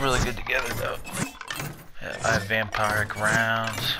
really good together though. Yeah, I have vampiric rounds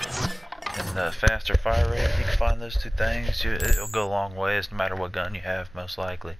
and the faster fire rate. If you can find those two things, it'll go a long ways no matter what gun you have, most likely.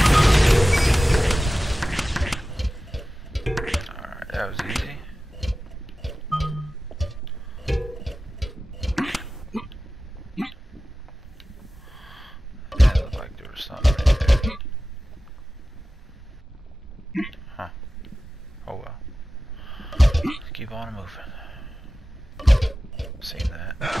Seen that.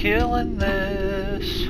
Killing this.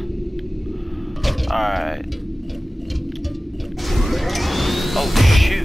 Alright. Oh shoot.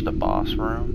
Really the boss room.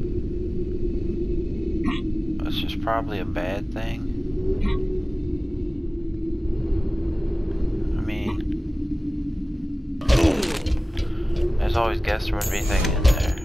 Hmm? That's just probably a bad thing. I mean, there's always guessed there wouldn't be anything in there.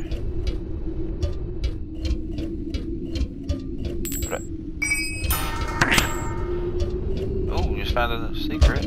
I- Ooh, just found a secret.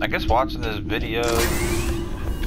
I guess watching this video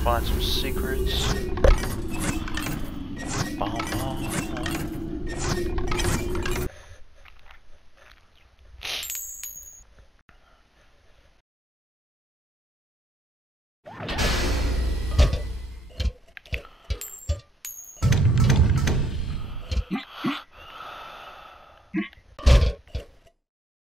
find some secrets. Bum, bum,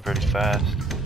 pretty fast.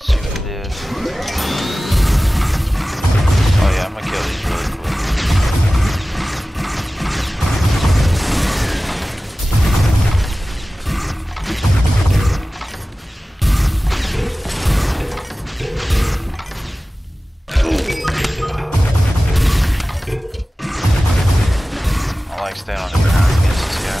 I like on the ground against this guy.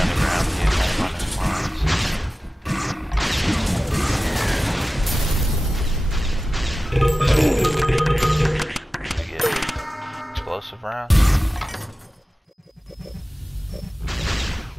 On the ground and get him on his lines. We get explosive rounds.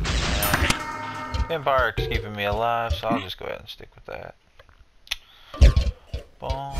Yeah. Vampire is keeping me alive, so I'll just go ahead and stick with that. Boom.